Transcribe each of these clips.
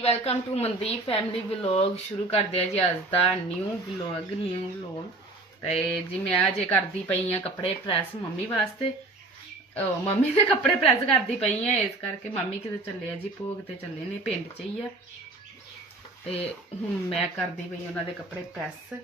ਜੀ welcome to Mandeep family vlog ਸ਼ੁਰੂ ਕਰਦੇ ਆ ਜੀ ਅੱਜ ਦਾ ਨਿਊ ਵਲੌਗ ਨਿਊ ਵਲੌਗ ਤੇ ਜੀ ਮੈਂ ਅਜੇ ਕਰਦੀ ਪਈ ਆ ਕੱਪੜੇ ਪ੍ਰੈਸ ਮੰਮੀ ਵਾਸਤੇ। ਮੰਮੀ ਦੇ ਕੱਪੜੇ ਪ੍ਰੈਸ ਕਰਦੀ ਪਈ ਆ ਇਸ ਕਰਕੇ ਮੰਮੀ ਕਿਤੇ ਚੱਲੇ ਆ ਜੀ, ਭੋਗ ਤੇ ਚੱਲੇ ਨੇ, ਪਿੰਡ ਚ ਹੀ ਆ। ਤੇ ਹੁਣ ਮੈਂ ਕਰਦੀ ਪਈ ਉਹਨਾਂ ਦੇ ਕੱਪੜੇ ਪ੍ਰੈਸ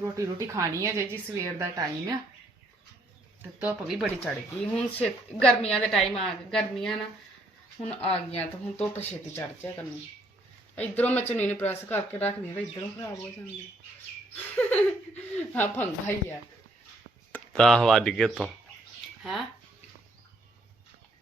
ਰੋਟੀ ਰੋਟੀ ਖਾਣੀ ਹੈ ਜੇ ਜੀ, ਸਵੇਰ ਦਾ ਟਾਈਮ ਆ। ਤੇ ਧੁੱਪ ਵੀ ਬੜੀ ਚੜ ਗਈ। ਹੁਣ ਛੇ- ਗਰਮੀਆਂ ਦੇ ਟਾਈਮ ਆ ਗਏ। ਗਰਮੀਆਂ ਨਾ ਹੁਣ ਆ ਗਈਆਂ ਤਾਂ ਹੁਣ ਧੁੱਪ ਛੇਤੀ ਚੜ ਜਾ ਕਰਨੀ। ਇਧਰੋਂ ਮੈਂ ਚੁੰਨੀ ਨੂੰ ਪ੍ਰੈਸ ਕਰਕੇ ਰੱਖਦੀ ਹਾਂ ਤੇ ਇਧਰੋਂ ਖਰਾਬ ਹੋ ਜਾਂਦੀ ਹਾਂ ਪੰਗਾ ਹੀ ਆ ਤਾਂ ਵੱਜ ਗਏ ਤੋਂ ਹੈ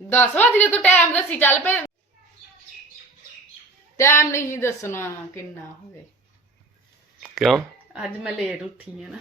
10 ਵਜੇ ਤੂੰ ਟਾਈਮ ਦੱਸੀ ਚੱਲ ਪਏ ਟਾਈਮ ਨਹੀਂ ਦੱਸਣਾ ਕਿੰਨਾ ਹੋਵੇ ਕਿਉਂ ਅੱਜ ਮੈਂ ਲੇਟ ਉੱਠੀ ਆ ਨਾ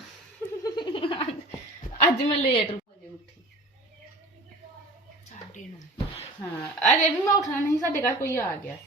ਅੱਜ- ਅੱਜ ਮੈਂ ਲੇਟ ਵਜੇ ਉੱਠੀ ਸਾਢੇ ਨੌ ਹਾਂ ਅਰੇ ਵੀ ਮੈਂ ਉੱਠਣਾ ਨਹੀਂ ਸਾਡੇ ਘਰ ਕੋਈ ਆ ਗਿਆ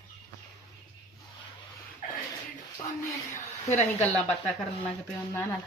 ਫਿਰ ਅਸੀਂ ਗੱਲਾਂ ਬਾਤਾਂ ਕਰਨ ਲੱਗ ਪਏ ਉਹਨਾਂ ਨਾਲ।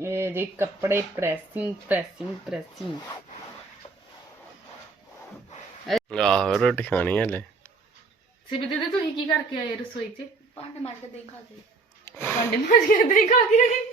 ਇਹ ਜੀ ਕੱਪੜੇ ਪ੍ਰੈਸਿੰਗ ਪ੍ਰੈਸਿੰਗ ਪ੍ਰੈਸਿੰਗ ਆਹੋ ਰੋਟੀ ਖਾਣੀ ਹਲੇ। ਸਿਬੀ ਦੀਦੀ ਤੁਸੀਂ ਕੀ ਕਰਕੇ ਆਏ ਰਸੋਈ 'ਚ? ਭਾਂਡੇ ਮਾਰ ਕੇ ਦੇਖ ਕੇ। ਭਾਂਡੇ ਮਾਂਜ ਕੇ ਦਹੀਂ ਖਾ ਕੇ?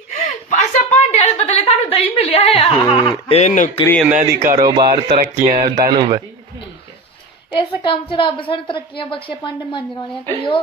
ਪਾਸਾ ਭਾਂਡੇ ਵਾਲੇ ਬਦਲੇ ਤੁਹਾਨੂੰ ਦਹੀਂ ਮਿਲਿਆ ਆ। ਹਮ, ਇਹ ਨੌਕਰੀ ਇਹਨਾਂ ਦੀ ਕਾਰੋਬਾਰ ਤਰੱਕੀਆਂ ਤੁਹਾਨੂੰ ਬ- ਹੈ ਇਸ ਕੰਮ 'ਚ ਰੱਬ ਸਾਨੂੰ ਤਰੱਕੀਆਂ ਬਖਸ਼ੇ ਭਾਂਡੇ ਮਾਂਜਣ ਵਾਲਿਆਂ ਕੁੜੀਓ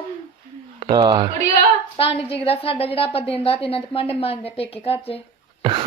ਆਹ। ਕੁੜੀਓ। ਤੁਹਾਨੂੰ ਜਿਗਦਾ ਸਾਡਾ ਜਿਹੜਾ ਆਪਾਂ ਦਿਨ ਰਾਤ ਇਹਨਾਂ ਦੇ ਭਾਂਡੇ ਮਾਂਜਦੇ ਪੇਕੇ ਘਰ 'ਚ।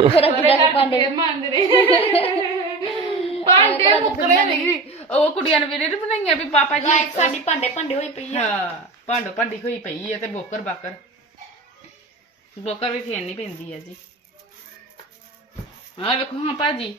ਫਿਰ ਅੱਗੇ ਜਾ ਕੇ ਭਾਂਡੇ ਮੰਨ ਰਹੇ ਭਾਂਡੇ ਮੁੱਕਰੇ ਨਹੀਂ ਉਹ ਕੁੜੀਆਂ ਨੇ ਵੀਰੇ ਨੇ ਬਣਾਈਆਂ ਵੀ ਪਾਪਾ ਜੀ। ਲਾਈਕ ਸਾਡੀ ਭਾਂਡੇ ਭਾਂਡੇ ਹੋਈ ਪਈ ਆ। ਹਾਂ ਭਾਂਡੋ ਭਾਂਡੀ ਹੋਈ ਪਈ ਹੈ ਤੇ ਬੋਕਰ ਬਾਕਰ। ਬੋਕਰ ਵੀ ਫੇਰਨੀ ਪੈਂਦੀ ਹੈ ਜੀ ਆਹ ਵੇਖੋ ਹਾਂ ਭਾਜੀ।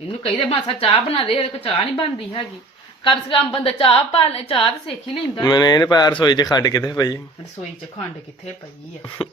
ਇਹਨੂੰ ਕਹੀਦੇ ਮਾਸਾ ਚਾਹ ਬਣਾ ਦੇ ਇਹਦੇ ਕੋ ਚਾਹ ਨਹੀਂ ਬਣਦੀ ਹੈਗੀ। ਕਮ ਸੇ ਕਮ ਬੰਦਾ ਚਾਹ ਪਾ ਲੈ ਚਾਹ ਤੇ ਸਿੱਖ ਹੀ ਲੈਂਦਾ। ਮੈਨੇ ਇਹਨੇ ਪੈਰ ਸੋਈ ਚ ਖੱਡ ਕਿੱਥੇ ਪਈ। ਰਸੋਈ ਚ ਖੰਡ ਕਿੱਥੇ ਪਈ ਆ?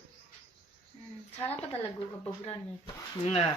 ਸਾਰਾ ਪਤਾ ਲੱਗੂਗਾ ਬਹੂਰਾ ਨੂੰ ਲੈ।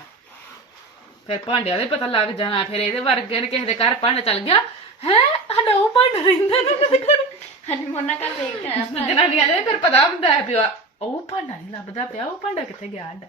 ਫਿਰ ਭਾਂਡਿਆਂ ਦੇ ਪਤਾ ਲੱਗ ਜਾਣਾ ਫਿਰ ਇਹਦੇ ਵਰਗੇ ਨੇ ਕਿਸੇ ਦੇ ਘਰ ਭਾਂਡਾ ਚੱਲ ਗਿਆ। ਹੈ ਸਾਡਾ ਉਹ ਭਾਂਡਾ ਰਹਿੰਦਾ ਨਾ ਉਹਦੇ ਘਰ। ਹਾਂਜੀ ਮੋਨਾ ਘਰ ਦੇਖ ਕੇ ਆਇਆ ਜਨਾਨੀਆਂ ਦੇ ਫਿਰ ਪਤਾ ਹੁੰਦਾ ਹੈ ਪਿਆ ਉਹ ਭਾਂਡਾ ਨਹੀਂ ਲੱਭਦਾ ਪਿਆ ਉਹ ਭਾਂਡਾ ਕਿੱਥੇ ਗਿਆ ਸਾਡਾ।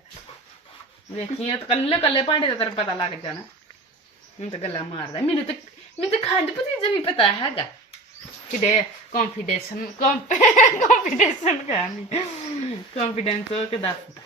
ਵੇਖੀਏ ਤਾਂ ਕੱਲੇ ਕੱਲੇ ਭਾਂਡੇ ਦਾ ਤੈਨੂੰ ਪਤਾ ਲੱਗ ਜਾਣਾ। ਮੈਨੂੰ ਤਾਂ ਗੱਲਾਂ ਮਾਰਦਾ। ਮੈਨੂੰ ਤਾਂ ਮੈਨੂੰ ਤਾਂ ਖੰਡ ਪਤੀਜਾ ਵੀ ਪਤਾ ਹੈਗਾ। ਕਿਡੇ ਕੰਫੀਡੈਂਸ਼ਨ ਕੰਫੀਡੈਂਸ਼ਨ ਕਹਾਣੀ ਕੰਫੀਡੈਂਸ ਹੋ ਕੇ ਦੱਸਦਾ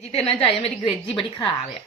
ਜੀ ਤੇ ਨਾ ਜਾਏ ਮੇਰੀ ਗ੍ਰੇਜੀ ਬੜੀ ਖਰਾਬ ਆ।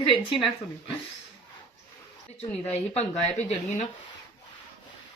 ਗ੍ਰੇਜੀ ਨਾ ਸੁਣੀ ਤੇ ਚੁੰਨੀ ਦਾ ਇਹ ਪੰਗਾ ਹੈ ਵੀ ਜਿਹੜੀ ਨਾ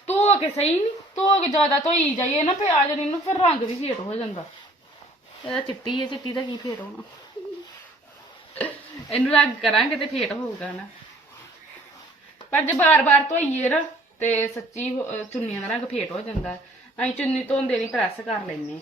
ਧੋ ਕੇ ਸਹੀ ਨਹੀਂ ਧੋ ਕੇ ਜ਼ਿਆਦਾ ਧੋਈ ਜਾਈਏ ਨਾ, ਫਿਰ ਜਾਣੀ ਨੂੰ ਫਿਰ ਰੰਗ ਵੀ ਫੇਟ ਹੋ ਜਾਂਦਾ। ਇਹਦਾ ਚਿੱਟੀ ਹੈ ਚਿੱਟੀ ਦਾ ਕੀ ਫੇਟ ਹੋਣਾ? ਇਹਨੂੰ ਰੰਗ ਕਰਾਂਗੇ ਤੇ ਫੇਟ ਹੋਊਗਾ ਨਾ। ਪਰ ਜੇ ਬਾਰ-ਬਾਰ ਧੋਈਏ ਨਾ ਤੇ ਸੱਚੀ ਚੁੰਨੀਆਂ ਦਾ ਰੰਗ ਫੇਟ ਹੋ ਜਾਂਦਾ। ਅਸੀਂ ਚੁੰਨੀ ਧੋਂਦੇ ਨਹੀਂ ਪ੍ਰੈਸ ਕਰ ਲੈਨੇ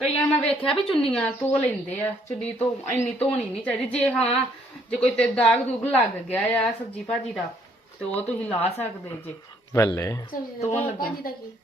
ਕਈਆਂ ਮੈਂ ਵੇਖਿਆ ਵੀ ਚੁੰਨੀਆਂ ਧੋ ਲੈਂਦੇ ਆ ਚੁੰਨੀ ਤੋਂ ਇੰਨੀ ਧੋਣੀ ਨਹੀਂ ਚਾਹੀਦੀ। ਜੇ ਹਾਂ ਜੇ ਕੋਈ ਤੇ ਦਾਗ ਦੂਗ ਲੱਗ ਗਿਆ ਆ ਸਬਜੀ ਭਾਜੀ ਦਾ ਤੇ ਉਹ ਤੁਸੀਂ ਲਾ ਸਕਦੇ ਜੇ। ਬੱਲੇ। ਸਬਜ਼ੀ ਧੋਣ ਦਾ ਲੱਗਾ। ਭਾਜੀ ਦਾ ਕੀ ਕੀ?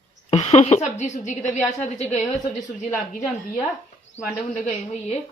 ਸਬਜੀ ਸੁਬਜੀ ਕਿਤੇ ਵਿਆਹ ਸ਼ਾਦੀ ਚ ਗਏ ਹੋਏ ਸਬਜੀ ਸੁਬਜੀ ਲੱਗ ਹੀ ਜਾਂਦੀ ਆ। ਵਾਂਡੇ ਵੁੰਡੇ ਗਏ ਹੋਈਏ।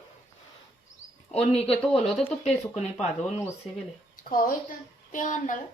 ਉਨੀ ਕੁ ਧੋ ਲਓ ਤੇ ਧੁੱਪੇ ਸੁੱਕਣੇ ਪਾ ਦਿਓ ਉਹਨੂੰ ਉਸੇ ਵੇਲੇ। ਖਾਓ ਇਹ ਤਾਂ ਧਿਆਨ ਨਾਲ।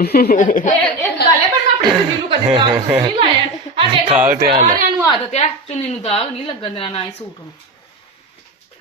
ਇਹ ਇਹ ਗੱਲ ਹੈ ਪਰ ਮੈਂ ਆਪਣੀ ਚੁੰਨੀ ਨੂੰ ਕਦੇ ਦਾਗ ਨਹੀਂ ਲਾਇਆ। ਸਾਡੇ ਖਾਓ ਧਿਆਨ ਨਾਲ। ਸਾਰਿਆਂ ਨੂੰ ਆਦਤ ਆ ਚੁੰਨੀ ਨੂੰ ਦਾਗ ਨਹੀਂ ਲੱਗਣ ਦੇਣਾ ਨਾ ਹੀ ਸੂਟ ਨੂੰ।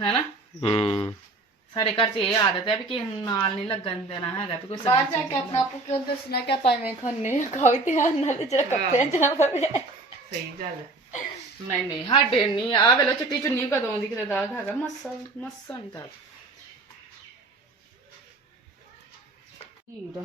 ਹੈਨਾ? ਹੂੰ। ਸਾਡੇ ਘਰ 'ਚ ਇਹ ਆਦਤ ਹੈ ਵੀ ਕਿਸੇ ਨੂੰ ਨਾਲ ਨਹੀਂ ਲੱਗਣ ਦੇਣਾ ਹੈਗਾ ਵੀ ਕੋਈ ਬਾਹਰ ਜਾ ਕੇ ਆਪਣਾ ਆਪੂ ਕਿਉਂ ਦੱਸਣਾ ਕਿ ਆਪਾਂ ਐਵੇਂ ਆ ਖਾਓ ਧਿਆਨ ਨਾਲ ਜਿਹੜਾ ਕੱਪੜਿਆਂ ਚ ਨਾ ਪਵੇ ਸਹੀ ਗੱਲ ਹੈ। ਨਹੀਂ ਨਹੀਂ ਸਾਡੇ ਨਹੀਂ ਆ ਵੇਲੋ ਚਿੱਟੀ ਚੁੰਨੀ ਕਦੋਂ ਦੀ ਕਿਤੇ ਦਾਗ ਹੈਗਾ? ਮੱਸਾ ਮੱਸਾ ਨਹੀਂ ਦਾਗ।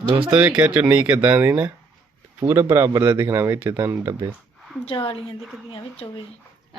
ਦੋਸਤੋ ਵੇਖਿਆ ਚੁੰਨੀ ਕਿਦਾਂ ਦੀ ਨਾ? ਪੂਰਾ ਬਰਾਬਰ ਦਾ ਦਿਖਣਾ ਵਿੱਚ ਤੁਹਾਨੂੰ ਡੱਬੇ ਜਾਲੀਆਂ ਦਿਖਦੀਆਂ ਵਿੱਚ ਹੋਵੇ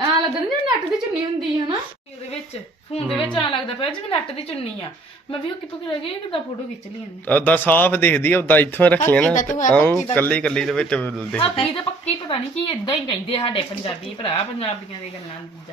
ਆ ਲੱਗਦਾ ਨਹੀਂ ਨੈਟ ਦੀ ਚੁੰਨੀ ਹੁੰਦੀ ਹੈ ਨਾ ਉਹਦੇ ਵਿੱਚ ਫੋਨ ਦੇ ਵਿੱਚ ਆ ਲੱਗਦਾ ਪਿਆ ਜਿਵੇਂ ਨੈਟ ਦੀ ਚੁੰਨੀ ਆ। ਮੈਂ ਵੀ ਉਹ ਕਿ ਪਕੜ ਗਈ ਕਿਦਾਂ ਫੋਟੋ ਖਿੱਚ ਲਈ ਇਹਨੇ? ਉਹਦਾ ਸਾਫ਼ ਦਿਖਦੀ ਆ ਉਹਦਾ ਇੱਥੋਂ ਰੱਖੀਆਂ ਨਾ। ਆਉਂ। ਕੱਲੀ ਕੱਲੀ ਦੇ ਵਿੱਚ ਦਿਖਦੀ। ਹਾਪੀ ਤੇ ਪੱਕੀ ਪਤਾ ਨਹੀਂ ਕੀ ਇਦਾਂ ਹੀ ਕਹਿੰਦੇ ਆ ਸਾਡੇ ਪੰਜਾਬੀ ਭਰਾ ਪੰਜਾਬੀਆਂ ਦੀ ਗੱਲਾਂ ਜਾਣਦੇ।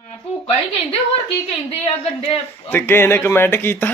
ਹਾਂ ਭੂਕਾ ਹੀ ਕਹਿੰਦੇ ਹੋਰ ਕੀ ਕਹਿੰਦੇ ਆ ਗੰਡੇ ਤੇ ਕਿਸੇ ਨੇ ਕਮੈਂਟ ਕੀਤਾ?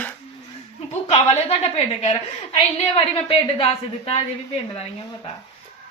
ਭੂਕਾ ਵਾਲੇ ਤੁਹਾਡਾ ਪਿੰਡ ਕਰ ਇੰਨੇ ਵਾਰੀ ਮੈਂ ਪਿੰਡ ਦੱਸ ਦਿੱਤਾ ਅਜੇ ਵੀ ਪਿੰਡ ਦਾ ਨਹੀਂ ਪਤਾ।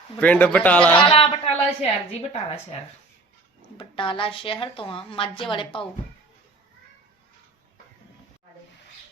ਪਿੰਡ ਬਟਾਲਾ। ਬਟਾਲਾ। ਬਟਾਲਾ ਸ਼ਹਿਰ ਜੀ ਬਟਾਲਾ ਸ਼ਹਿਰ। ਬਟਾਲਾ ਸ਼ਹਿਰ ਤੋਂ ਆ ਮਾਝੇ ਵਾਲੇ ਪਾਉ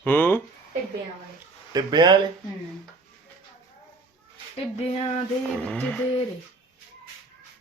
ਹੂੰ? ਟਿੱਬਿਆਂ ਵਾਲੇ। ਟਿੱਬਿਆਂ ਵਾਲੇ? ਹੂੰ। ਟਿੱਬਿਆਂ ਦੇ ਵਿੱਚ ਦੇਰੇ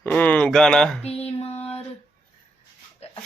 ਹੂੰ ਗਾਣਾ। ਕੀ ਮਾਰ।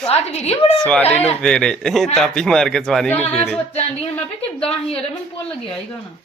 ਸੋ ਅੱਜ ਵੀਡੀਓ ਬਣਾ ਸਵਾਲੀ ਨੂੰ ਫੇਰੇ। ਤਾਪੀ ਮਾਰ ਕੇ ਸਵਾਲੀ ਨੂੰ ਗਾਣਾ ਫੇਰੇ। ਸੋਚਣ ਦੀ ਮੈਂ ਵੀ ਕਿੱਦਾਂ ਹੀ ਉਹਦੇ ਮੈਨੂੰ ਭੁੱਲ ਗਿਆ ਹੀ ਗਾਣਾ।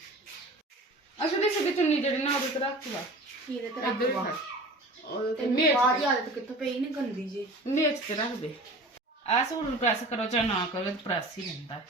ਅੱਛਾ ਦੇ ਸਿੱਧੀ ਚੁੰਨੀ ਜਿਹੜੀ ਨਾ ਉਹਦੇ ਤੇ ਰੱਖ ਲਾ। ਇਹਦੇ ਤੇ ਇੱਧਰ ਹੀ ਰੱਖ। ਉਹਦੇ ਤੇ ਮੇਚ ਬਾਅਦ ਆਦਤ ਕਿੱਥੋਂ ਪਈ ਨਹੀਂ ਗੰਦੀ ਜੀ ਮੇਚ ਤੇ ਰੱਖ ਦੇ ਆ ਸੂਟ ਨੂੰ ਪ੍ਰੈਸ ਕਰੋ ਚਾਹੇ ਨਾ ਕਰੋ ਪ੍ਰੈਸ ਹੀ ਰਹਿੰਦਾ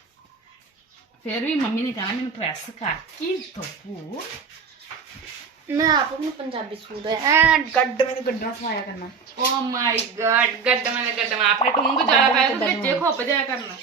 ਫਿਰ ਵੀ ਮੰਮੀ ਨੇ ਕਹਿਣਾ ਮੈਨੂੰ ਪ੍ਰੈਸ ਕਰ ਕੀ ਦੋ ਮੈਂ ਆਪ ਨੂੰ ਪੰਜਾਬੀ ਸੂਟ ਹੈ ਐ ਗੱਡ ਮੈਨੂੰ ਗੱਡਾਂ ਸਵਾਇਆ ਕਰਨਾ ਓ ਮਾਈ ਗॉड ਗੱਡਮਾ ਨੇ ਗੱਡਮਾ ਆਪੇ ਟੁੰਗ ਜਾਇਆ ਪਾਇਆ ਤੂੰ ਵਿੱਚੇ ਖੁੱਪ ਜਾਇਆ ਕਰਨਾ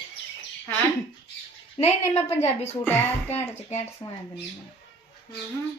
ਹੈ ਨਹੀਂ ਨਹੀਂ ਮੈਂ ਪੰਜਾਬੀ ਸੂਟ ਐ ਘੈਂਟ ਚ ਘੈਂਟ ਸਵਾਇਆ ਕਰਨੀ ਮੈਂ ਹੂੰ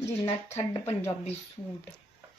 ਜਿੰਨਾ ਛੱਡ Punjabi suit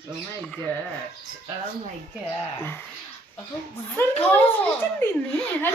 oh my god oh my god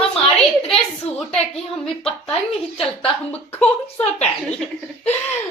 हमारे इतने सूट है कि हमें पता ही नहीं चलता हम कौन सा पहने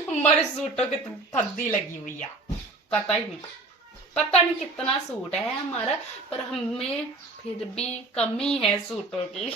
हमारे सूटों की तो थद्दी लगी हुई है पता ही नहीं पता नहीं कितना सूट है हमारा पर हमें फिर भी कमी है सूटों की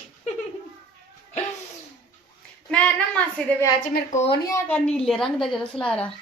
ਮੈਂ ਨਾ ਮਾਸੀ ਦੇ ਵਿਆਹ 'ਚ ਮੇਰੇ ਕੋਲ ਨਹੀਂ ਹੈਗਾ ਨੀਲੇ ਰੰਗ ਦਾ ਜਿਹੜਾ ਸਲਾਰਾ।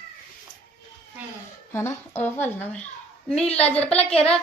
ਹਨਾ ਉਹ ਫਲਣਾ ਮੈਂ। ਨੀਲਾ ਜਿਹੜਾ ਪਹਿਲਾਂ ਕਿਹੜਾ?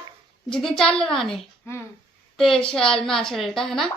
ਜਿਹਦੇ ਚੱਲ ਰਾਣੇ। ਹੂੰ। ਤੇ ਸ਼ਾਲ ਨਾ ਸ਼ਲਟਾ ਹਨਾ?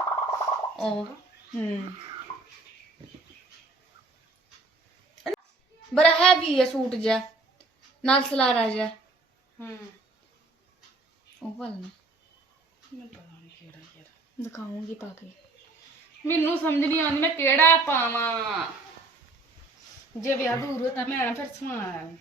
ਉਹ ਹੂੰ। ਬੜਾ ਹੈਵੀ ਹੈ ਸੂਟ ਜਿਹਾ ਨਾਲ ਸਲਾਰਾ ਜਿਹਾ। ਹੂੰ। ਉਹ ਫਲਣਾ ਦਿਖਾਉਂਗੀ ਪਾ ਕੇ। ਮੈਨੂੰ ਸਮਝ ਨਹੀਂ ਆਉਂਦੀ ਮੈਂ ਕਿਹੜਾ ਪਾਵਾਂ। ਜੇ ਵਿਆਹ ਦੂਰ ਹੋ ਤਾਂ ਮੈਂ ਫਿਰ ਸਮਾਨ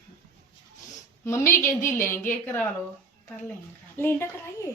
ਮੰਮੀ ਕਹਿੰਦੀ ਲਹਿੰਗੇ ਕਰਾ ਲਓ ਪਰ ਲਹਿੰਗਾ ਲੈਂਦਾ ਕਰਾਈਏ?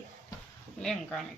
ਲਹਿੰਗਾ ਨਹੀਂ।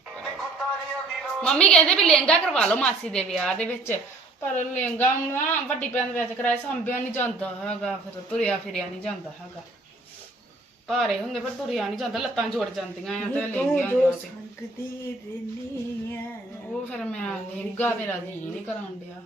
ਮੰਮੀ ਕਹਿੰਦੇ ਵੀ ਲਹਿੰਗਾ ਕਰਵਾ ਲਓ ਮਾਸੀ ਦੇ ਵਿਆਹ ਦੇ ਵਿੱਚ ਪਰ ਲਹਿੰਗਾ ਨਾ ਵੱਡੀ ਭੈਣ ਦੇ ਵਿੱਚ ਕਰਾਇਆ ਸੰਭਿਆ ਨਹੀਂ ਜਾਂਦਾ ਹੈਗਾ ਫਿਰ ਤੁਰਿਆ ਫਿਰਿਆ ਨਹੀਂ ਜਾਂਦਾ ਹੈਗਾ। ਭਾਰੇ ਹੁੰਦੇ ਪਰ ਤੁਰਿਆ ਨਹੀਂ ਜਾਂਦਾ ਲੱਤਾਂ ਜੁੜ ਜਾਂਦੀਆਂ ਆ ਤੇ ਲਹਿੰਗਿਆਂ ਦੀਆਂ ਤੇ ਸੰਗਦੀ ਰਹਿਨੀ ਉਹ ਫਿਰ ਮੈਂ ਲਹਿੰਗਾ ਮੇਰਾ ਜੀ ਨਹੀਂ ਕਰਾਉਣ ਡਿਆ।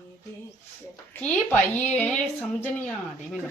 ਕੀ ਪਾਈਏ ਸਮਝ ਨਹੀਂ ਆਉਂਦੀ ਮੈਨੂੰ।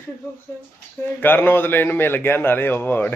ਕਰਨ ਔਜਲੇ ਇਹਨੂੰ ਮਿਲ ਗਿਆ ਨਾਲੇ ਅਵਾਰਡ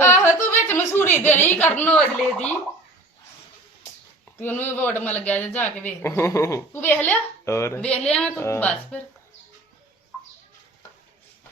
ਆਹੋ ਤੂੰ ਵਿੱਚ ਮਸੂਰੀ ਦੇਣੀ ਕਰਨ ਔਜਲੇ ਦੀ। ਤੂੰ ਉਹਨੂੰ ਅਵਾਰਡ ਮਿਲ ਗਿਆ ਜੇ ਜਾ ਕੇ ਵੇਖ ਤੂੰ ਵੇਖ ਲਿਆ? ਹੋਰ? ਵੇਖ ਲਿਆ ਨਾ ਤੂੰ ਬਸ ਫਿਰ।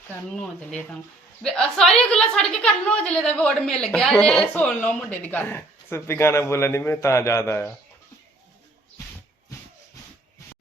ਕਰਨ ਔਜਲੇ ਤਾਂ ਵੇ- ਸਾਰੀਆਂ ਗੱਲਾਂ ਛੱਡ ਕੇ ਕਰਨ ਔਜਲੇ ਦਾ ਅਵਾਰਡ ਮਿਲ ਗਿਆ ਜੇ ਸੁਣ ਲਓ ਮੁੰਡੇ ਦੀ ਗੱਲ। ਸੁੱਪੀ ਗਾਣਾ ਬੋਲਣ ਨਹੀਂ ਮੈਨੂੰ ਤਾਂ ਯਾਦ ਆਇਆ।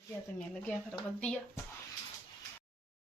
ਗਿਆ ਤੇ ਮਿਲ ਗਿਆ ਫਿਰ ਵਧੀਆ।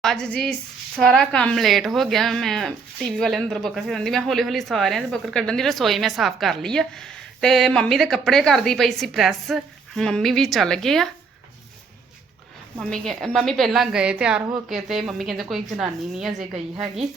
ਅੱਜ ਜੀ ਸਾਰਾ ਕੰਮ ਲੇਟ ਹੋ ਗਿਆ ਮੈਂ ਟੀਵੀ ਵਾਲੇ ਅੰਦਰ ਬੱਕਰ ਸੀ ਜਾਂਦੀ ਮੈਂ ਹੌਲੀ ਹੌਲੀ ਸਾਰਿਆਂ ਦੇ ਬੱਕਰ ਕੱਢਣ ਦੀ ਰਸੋਈ ਮੈਂ ਸਾਫ਼ ਕਰ ਲਈ ਆ। ਤੇ ਮੰਮੀ ਦੇ ਕੱਪੜੇ ਕਰਦੀ ਪਈ ਸੀ ਪ੍ਰੈਸ ਮੰਮੀ ਵੀ ਚੱਲ ਗਏ ਆ। ਮੰਮੀ ਕਹਿ- ਮੰਮੀ ਪਹਿਲਾਂ ਗਏ ਤਿਆਰ ਹੋ ਕੇ ਤੇ ਮੰਮੀ ਕਹਿੰਦੇ ਕੋਈ ਜਨਾਨੀ ਨਹੀਂ ਅਜੇ ਗਈ ਹੈਗੀ।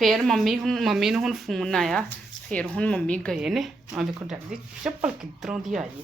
ਫਿਰ ਮੰਮੀ ਹੁਣ, ਮੰਮੀ ਨੂੰ ਹੁਣ ਫੋਨ ਆਇਆ, ਫਿਰ ਹੁਣ ਮੰਮੀ ਗਏ ਨੇ। ਆ ਵੇਖੋ ਡੈਡੀ ਦੀ ਚੱਪਲ ਕਿੱਧਰੋਂ ਦੀ ਆਈ ਹੈ।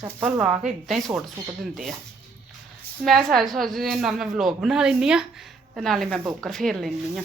ਚੱਪਲ ਲਾ ਕੇ ਇਦਾਂ ਹੀ ਸੁੱਟ ਸੁੱਟ ਦਿੰਦੇ ਆ। ਮੈਂ ਸਾਰੇ ਸੋਚਦੀ ਨਾਲ ਮੈਂ ਵਲੌਗ ਬਣਾ ਲੈਂਦੀ ਆ ਤੇ ਨਾਲੇ ਮੈਂ ਬੋਕਰ ਫੇਰ ਲੈਂਦੀ ਆ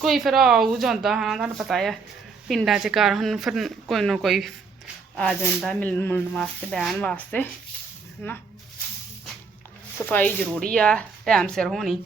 ਕੋਈ ਫਿਰ ਆਉ ਜਾਂਦਾ ਹਾਂ ਤੁਹਾਨੂੰ ਪਤਾ ਹੈ ਪਿੰਡਾਂ 'ਚ ਘਰ ਹੁਣ ਫਿਰ ਕੋਈ ਨਾ ਕੋਈ ਆ ਜਾਂਦਾ ਮਿਲਣ ਮੁਲਣ ਵਾਸਤੇ, ਬਹਿਣ ਵਾਸਤੇ, ਹਨਾ। ਸਫ਼ਾਈ ਜ਼ਰੂਰੀ ਆ, ਟਾਈਮ ਸਿਰ ਹੋਣੀ।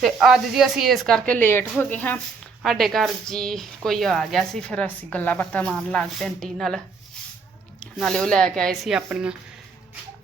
ਤੇ ਅੱਜ ਜੀ ਅਸੀਂ ਇਸ ਕਰਕੇ ਲੇਟ ਹੋ ਗਏ ਹਾਂ। ਸਾਡੇ ਘਰ ਜੀ ਕੋਈ ਆ ਗਿਆ ਸੀ, ਫਿਰ ਅਸੀਂ ਗੱਲਾਂ ਬਾਤਾਂ ਮਾਰਨ ਲੱਗ ਪਏ ਆਂਟੀ ਨਾਲ। ਨਾਲੇ ਉਹ ਲੈ ਕੇ ਆਏ ਸੀ ਆਪਣੀਆਂ,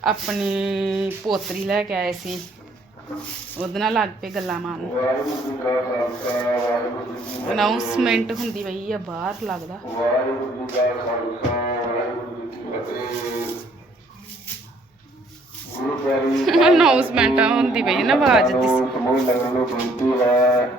ਆਪਣੀ ਪੋਤਰੀ ਲੈ ਕੇ ਆਏ ਸੀ। ਉਹਦੇ ਨਾਲ ਲੱਗ ਪਏ ਗੱਲਾਂ ਮਾਰਨ। ਅਨਾਉਂਸਮੈਂਟ ਹੁੰਦੀ ਪਈ ਆ, ਬਾਹਰ ਲੱਗਦਾ। ਅਨਾਉਂਸਮੈਂਟ ਹੁੰਦੀ ਪਈ ਨਾ ਆਵਾਜ਼ ਦੀ ਸਮੂਹ ਨਗਰ ਨੂੰ ਬੇਨਤੀ ਹੈ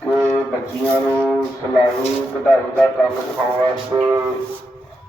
ਕਿ ਬੱਚੀਆਂ ਨੂੰ ਸਿਲਾਈ ਕਢਾਈ ਦਾ। ਕੰਮ ਸਿਖਾਉਣ ਵਾਸਤੇ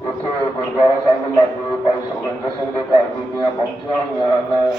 ਇੱਥੇ ਗੁਰਦੁਆਰਾ ਸਾਹਿਬ ਲਾਗੇ ਭਾਈ ਸੁਖਿੰਦਰ ਸਿੰਘ ਦੇ ਘਰ ਬੀਬੀਆਂ ਪਹੁੰਚੀਆਂ ਹੋਈਆਂ ਹਨ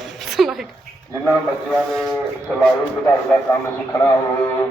ਜਿਨ੍ਹਾਂ ਬੱਚਿਆਂ ਨੇ ਸਿਲਾਈ ਕਢਾਈ ਦਾ ਕੰਮ ਸਿੱਖਣਾ ਹੋਵੇ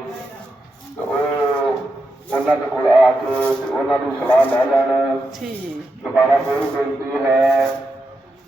ਉਹ ਉਹਨਾਂ ਦੇ ਕੋਲ ਆ ਕੇ ਉਹਨਾਂ ਦੀ ਸਲਾਹ ਲੈ ਲੈਣ ਠੀਕ। ਦੁਬਾਰਾ ਫਿਰ ਬੇਨਤੀ ਹੈ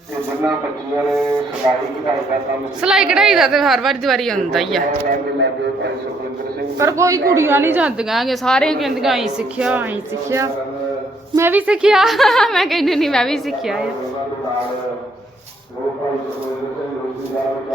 ਬੱਚੀਆਂ ਨੇ ਸਿਲਾਈ ਕਢਾਈ ਦਾ ਕੰਮ ਸਲਾਈ ਕਢਾਈ ਦਾ ਤੇ ਹਰ ਵਾਰੀ ਦੀਵਾਰੀ ਆਉਂਦਾ ਹੀ ਆ। ਪਰ ਕੋਈ ਕੁੜੀਆਂ ਨਹੀਂ ਜਾਂਦੀਆਂ ਕਿ ਸਾਰੇ ਕਹਿੰਦੀਆਂ ਅਸੀਂ ਸਿੱਖਿਆ ਅਸੀਂ ਸਿੱਖਿਆ। ਮੈਂ ਵੀ ਸਿੱਖਿਆ ਮੈਂ ਕਹਿੰਦੀ ਨਹੀਂ ਮੈਂ ਵੀ ਸਿੱਖਿਆ ਆ।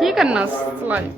ਕੀ ਕਰਨਾ ਸਲਾਈ?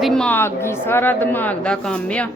ਦਿਮਾਗ ਹੀ ਸਾਰਾ ਦਿਮਾਗ ਦਾ ਕੰਮ ਆ।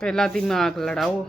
ਪਹਿਲਾਂ ਦਿਮਾਗ ਲੜਾਓ।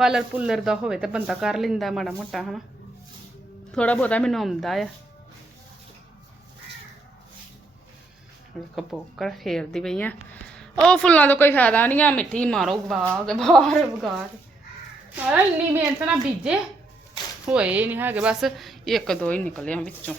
ਪਾਲਰ ਪੁੱਲਰ ਦਾ ਹੋਵੇ ਤਾਂ ਬੰਦਾ ਕਰ ਲੈਂਦਾ ਮਾੜਾ ਮੋਟਾ, ਹਨਾ? ਥੋੜਾ ਬਹੁਤਾ ਮੈਨੂੰ ਆਉਂਦਾ ਆ। ਕਪੋਕਰ ਫੇਰਦੀ ਪਈ ਆ। ਉਹ ਫੁੱਲਾਂ ਦਾ ਕੋਈ ਫਾਇਦਾ ਨਹੀਂ ਆ, ਮਿੱਟੀ ਮਾਰੋ, ਬਾਗ, ਬਾਹਰ ਬਗਾਰ ਆ ਇੰਨੀ ਮਿਹਨਤ ਨਾਲ ਬੀਜੇ, ਹੋਏ ਨਹੀਂ ਹੈਗੇ, ਬਸ ਇੱਕ ਦੋ ਹੀ ਨਿਕਲੇ ਆ ਵਿੱਚੋਂ।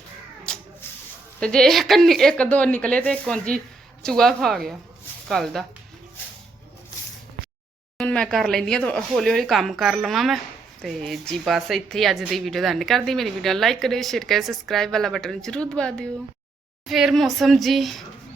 ਤੇ ਜੇ ਇੱਕ ਇੱਕ ਦੋ ਨਿਕਲੇ ਤੇ ਕੁੰਜੀ ਚੂਹਾ ਖਾ ਗਿਆ ਕੱਲ ਦਾ। ਹੁਣ ਮੈਂ ਕਰ ਲੈਂਦੀ ਆ ਹੌਲੀ ਹੌਲੀ ਕੰਮ ਕਰ ਲਵਾਂ ਮੈਂ। ਤੇ ਜੀ ਬਸ ਇੱਥੇ ਅੱਜ ਦੀ ਵੀਡੀਓ ਦਾ ਐਂਡ ਕਰਦੀ। ਮੇਰੀ ਵੀਡੀਓ ਲਾਈਕ ਕਰਿਓ ਸ਼ੇਅਰ ਕਰਿਓ ਸਬਸਕ੍ਰਾਈਬ ਵਾਲਾ ਬਟਨ ਜ਼ਰੂਰ ਦਬਾ ਦਿਓ। ਫਿਰ ਮੌਸਮ ਜੀ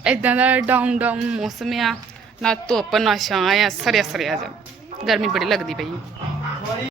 ਇਦਾਂ ਦਾ ਡਾਊਨ ਡਾਊਨ ਮੌਸਮ ਆ। ਨਾ ਧੁੱਪ, ਨਾ ਛਾਂ ਆ, ਸਰਿਆ ਸਰਿਆ ਜਾ ਗਰਮੀ ਬੜੀ ਲੱਗਦੀ ਪਈ